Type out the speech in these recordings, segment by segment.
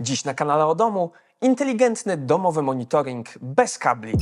Dziś na kanale o domu inteligentny domowy monitoring bez kabli.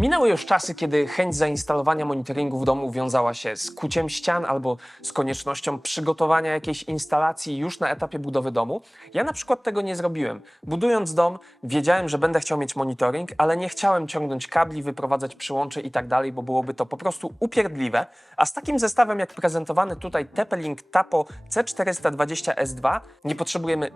Minęły już czasy, kiedy chęć zainstalowania monitoringu w domu wiązała się z kuciem ścian albo z koniecznością przygotowania jakiejś instalacji już na etapie budowy domu. Ja na przykład tego nie zrobiłem. Budując dom, wiedziałem, że będę chciał mieć monitoring, ale nie chciałem ciągnąć kabli, wyprowadzać przyłączy i tak dalej, bo byłoby to po prostu upierdliwe. A z takim zestawem jak prezentowany tutaj TP-Link Tapo C420S2 nie potrzebujemy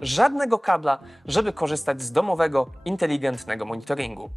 żadnego kabla, żeby korzystać z domowego, inteligentnego monitoringu.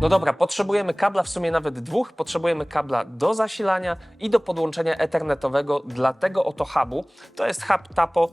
No dobra, potrzebujemy kabla, w sumie nawet dwóch. Potrzebujemy kabla do zasilania i do podłączenia ethernetowego dla tego oto hubu. To jest hub Tapo,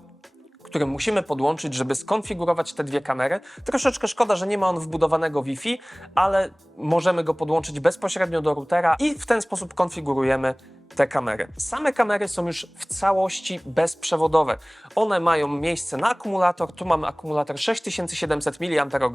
który musimy podłączyć, żeby skonfigurować te dwie kamery. Troszeczkę szkoda, że nie ma on wbudowanego Wi-Fi, ale możemy go podłączyć bezpośrednio do routera i w ten sposób konfigurujemy te kamery. Same kamery są już w całości bezprzewodowe. One mają miejsce na akumulator. Tu mamy akumulator 6700 mAh,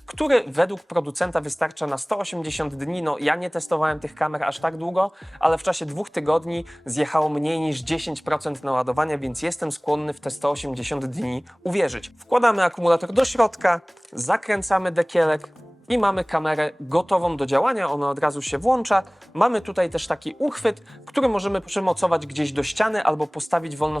który według producenta wystarcza na 180 dni. No, ja nie testowałem tych kamer aż tak długo, ale w czasie dwóch tygodni zjechało mniej niż 10% naładowania, więc jestem skłonny w te 180 dni uwierzyć. Wkładamy akumulator do środka, zakręcamy dekielek, i mamy kamerę gotową do działania, ona od razu się włącza. Mamy tutaj też taki uchwyt, który możemy przymocować gdzieś do ściany albo postawić wolno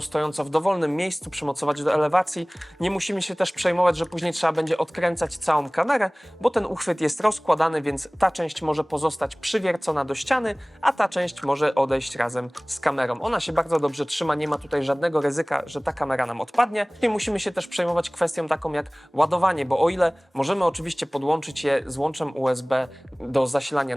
stojąco w dowolnym miejscu, przymocować do elewacji. Nie musimy się też przejmować, że później trzeba będzie odkręcać całą kamerę, bo ten uchwyt jest rozkładany, więc ta część może pozostać przywiercona do ściany, a ta część może odejść razem z kamerą. Ona się bardzo dobrze trzyma, nie ma tutaj żadnego ryzyka, że ta kamera nam odpadnie. Nie musimy się też przejmować kwestią taką jak ładowanie, bo o ile możemy oczywiście podłączyć je z łączem USB do zasilania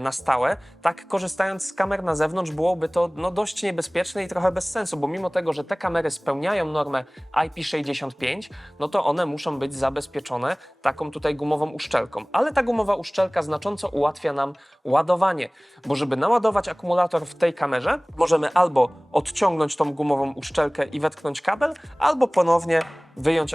na stałe, tak korzystając z kamer na zewnątrz byłoby to no, dość niebezpieczne i trochę bez sensu, bo mimo tego, że te kamery spełniają normę IP65, no to one muszą być zabezpieczone taką tutaj gumową uszczelką. Ale ta gumowa uszczelka znacząco ułatwia nam ładowanie, bo żeby naładować akumulator w tej kamerze, możemy albo odciągnąć tą gumową uszczelkę i wetknąć kabel, albo ponownie wyjąć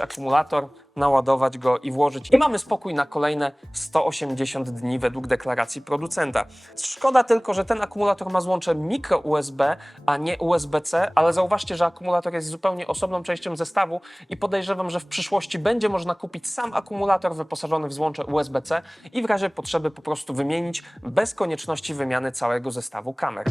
akumulator, naładować go i włożyć. I mamy spokój na kolejne 180 dni według deklaracji producenta. Szkoda tylko, że ten akumulator ma złącze mikro USB, a nie USB-C, ale zauważcie, że akumulator jest zupełnie osobną częścią zestawu i podejrzewam, że w przyszłości będzie można kupić sam akumulator wyposażony w złącze USB-C i w razie potrzeby po prostu wymienić bez konieczności wymiany całego zestawu kamer.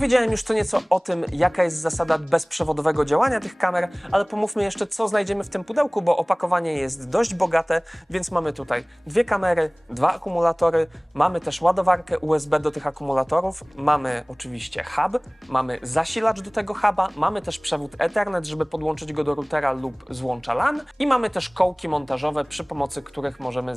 Powiedziałem już co nieco o tym, jaka jest zasada bezprzewodowego działania tych kamer, ale pomówmy jeszcze, co znajdziemy w tym pudełku, bo opakowanie jest dość bogate, więc mamy tutaj dwie kamery, dwa akumulatory, mamy też ładowarkę USB do tych akumulatorów, mamy oczywiście hub, mamy zasilacz do tego huba, mamy też przewód Ethernet, żeby podłączyć go do routera lub złącza LAN i mamy też kołki montażowe, przy pomocy których możemy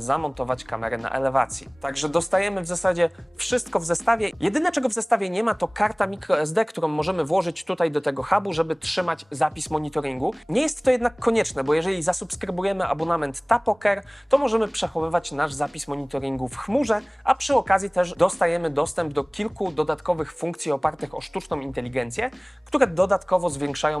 zamontować kamerę na elewacji. Także dostajemy w zasadzie wszystko w zestawie. Jedyne czego w zestawie nie ma to karta microSD, którą możemy włożyć tutaj do tego hubu, żeby trzymać zapis monitoringu. Nie jest to jednak konieczne, bo jeżeli zasubskrybujemy abonament Tapoker, to możemy przechowywać nasz zapis monitoringu w chmurze, a przy okazji też dostajemy dostęp do kilku dodatkowych funkcji opartych o sztuczną inteligencję, które dodatkowo zwiększają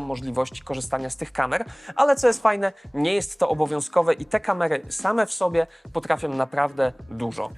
możliwości korzystania z tych kamer, ale co jest fajne, nie jest to obowiązkowe i te kamery same w sobie potrafią naprawdę dużo.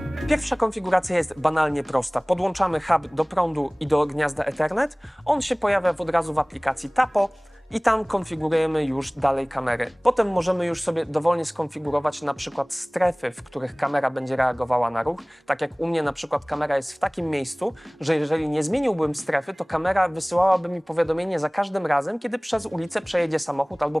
Pierwsza konfiguracja jest banalnie prosta. Podłączamy hub do prądu i do gniazda Ethernet. On się pojawia od razu w aplikacji Tapo i tam konfigurujemy już dalej kamery. Potem możemy już sobie dowolnie skonfigurować na przykład strefy, w których kamera będzie reagowała na ruch. Tak jak u mnie na przykład kamera jest w takim miejscu, że jeżeli nie zmieniłbym strefy, to kamera wysyłałaby mi powiadomienie za każdym razem, kiedy przez ulicę przejedzie samochód albo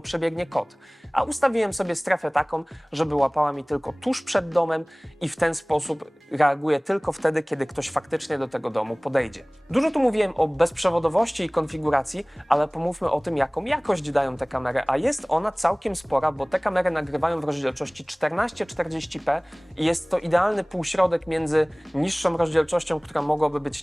przebiegnie kot. A ustawiłem sobie strefę taką, żeby łapała mi tylko tuż przed domem i w ten sposób reaguje tylko wtedy, kiedy ktoś faktycznie do tego domu podejdzie. Dużo tu mówiłem o bezprzewodowości i konfiguracji, ale pomówmy o tym, jaką jakość dają te kamery, a jest ona całkiem spora, bo te kamery nagrywają w rozdzielczości 1440p i jest to idealny półśrodek między niższą rozdzielczością, która mogłaby być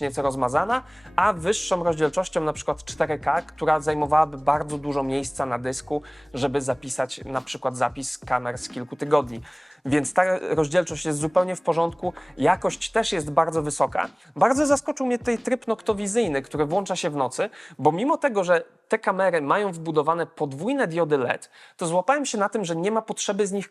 nieco rozmazana, a wyższą rozdzielczością na przykład 4K, która zajmowałaby bardzo dużo miejsca na dysku, żeby zapisać na przykład zapis kamer z kilku tygodni. Więc ta rozdzielczość jest zupełnie w porządku, jakość też jest bardzo wysoka. Bardzo zaskoczył mnie tutaj tryb noktowizyjny, który włącza się w nocy, bo mimo tego, że te kamery mają wbudowane podwójne diody LED, to złapałem się na tym, że nie ma potrzeby z nich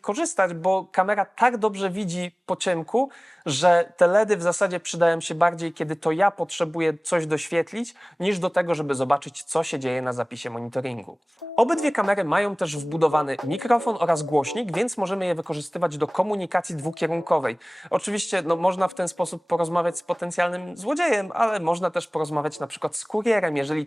korzystać, bo kamera tak dobrze widzi po ciemku, że te LEDy w zasadzie przydają się bardziej, kiedy to ja potrzebuję coś doświetlić, niż do tego, żeby zobaczyć, co się dzieje na zapisie monitoringu. Obydwie kamery mają też wbudowany mikrofon oraz głośnik, więc możemy je wykorzystywać do komunikacji dwukierunkowej. Oczywiście no, można w ten sposób porozmawiać z potencjalnym złodziejem, ale można też porozmawiać na przykład z kurierem, jeżeli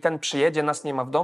ten przyjedzie, nas nie ma w domu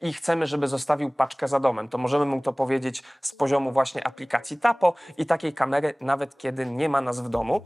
i chcemy, żeby zostawił paczkę za domem, to możemy mu to powiedzieć z poziomu właśnie aplikacji Tapo i takiej kamery, nawet kiedy nie ma nas w domu.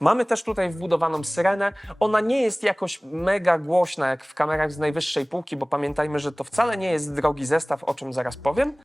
Mamy też tutaj wbudowaną syrenę. Ona nie jest jakoś mega głośna jak w kamerach z najwyższej półki, bo pamiętajmy, że to wcale nie jest drogi zestaw, o czym zaraz powiem.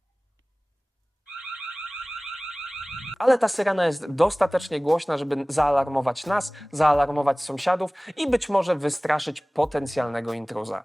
Ale ta syrena jest dostatecznie głośna, żeby zaalarmować nas, zaalarmować sąsiadów i być może wystraszyć potencjalnego intruza.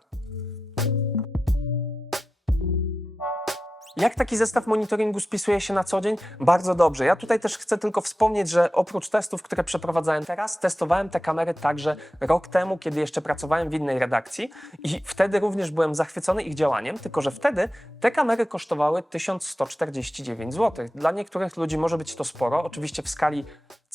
Jak taki zestaw monitoringu spisuje się na co dzień? Bardzo dobrze. Ja tutaj też chcę tylko wspomnieć, że oprócz testów, które przeprowadzałem teraz, testowałem te kamery także rok temu, kiedy jeszcze pracowałem w innej redakcji i wtedy również byłem zachwycony ich działaniem, tylko że wtedy te kamery kosztowały 1149 zł. Dla niektórych ludzi może być to sporo, oczywiście w skali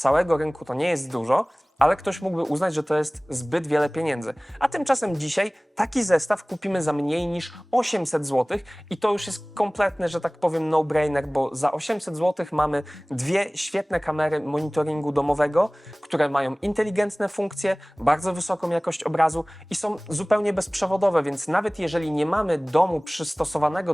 całego rynku to nie jest dużo, ale ktoś mógłby uznać, że to jest zbyt wiele pieniędzy. A tymczasem dzisiaj taki zestaw kupimy za mniej niż 800 zł i to już jest kompletny, że tak powiem, no-brainer, bo za 800 zł mamy dwie świetne kamery monitoringu domowego, które mają inteligentne funkcje, bardzo wysoką jakość obrazu i są zupełnie bezprzewodowe, więc nawet jeżeli nie mamy domu przystosowanego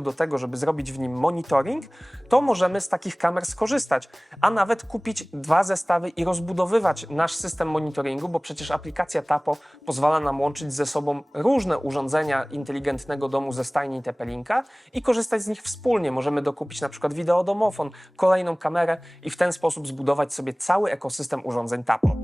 do tego, żeby zrobić w nim monitoring, to możemy z takich kamer skorzystać, a nawet kupić dwa zestawy i rozbudowywać nasz system monitoringu, bo przecież aplikacja Tapo pozwala nam łączyć ze sobą różne urządzenia inteligentnego domu ze stajni Tepelinka i korzystać z nich wspólnie. Możemy dokupić na przykład wideodomofon, kolejną kamerę i w ten sposób zbudować sobie cały ekosystem urządzeń Tapo.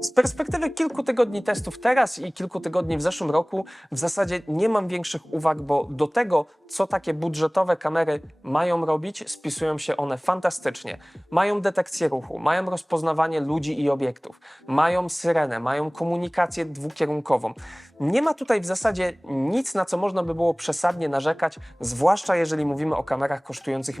Z perspektywy kilku tygodni testów teraz i kilku tygodni w zeszłym roku, w zasadzie nie mam większych uwag, bo do tego, co takie budżetowe kamery mają robić, spisują się one fantastycznie. Mają detekcję ruchu, mają rozpoznawanie ludzi i obiektów, mają syrenę, mają komunikację dwukierunkową. Nie ma tutaj w zasadzie nic, na co można by było przesadnie narzekać, zwłaszcza jeżeli mówimy o kamerach kosztujących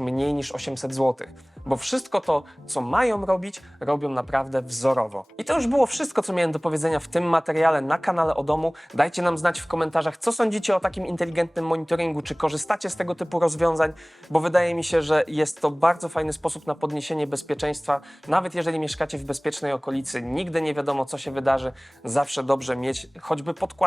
mniej niż 800 zł, bo wszystko to, co mają robić, robią naprawdę wzorowo. I to już było wszystko, co miałem do powiedzenia w tym materiale na kanale o domu. Dajcie nam znać w komentarzach, co sądzicie o takim inteligentnym monitoringu, czy korzystacie z tego typu rozwiązań, bo wydaje mi się, że jest to bardzo fajny sposób na podniesienie bezpieczeństwa, nawet jeżeli mieszkacie w bezpiecznej okolicy, nigdy nie wiadomo, co się wydarzy, zawsze dobrze mieć choćby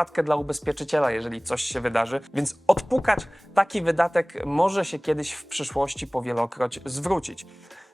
podkładkę dla ubezpieczyciela, jeżeli coś się wydarzy, więc odpukać taki wydatek może się kiedyś w przyszłości powielokroć zwrócić.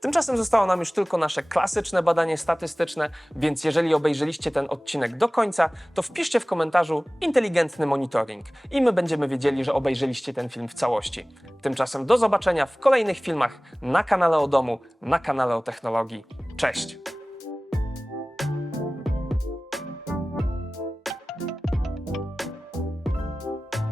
Tymczasem zostało nam już tylko nasze klasyczne badanie statystyczne, więc jeżeli obejrzeliście ten odcinek do końca, to wpiszcie w komentarzu inteligentny monitoring i my będziemy wiedzieli, że obejrzeliście ten film w całości. Tymczasem do zobaczenia w kolejnych filmach na kanale o domu, na kanale o technologii. Cześć!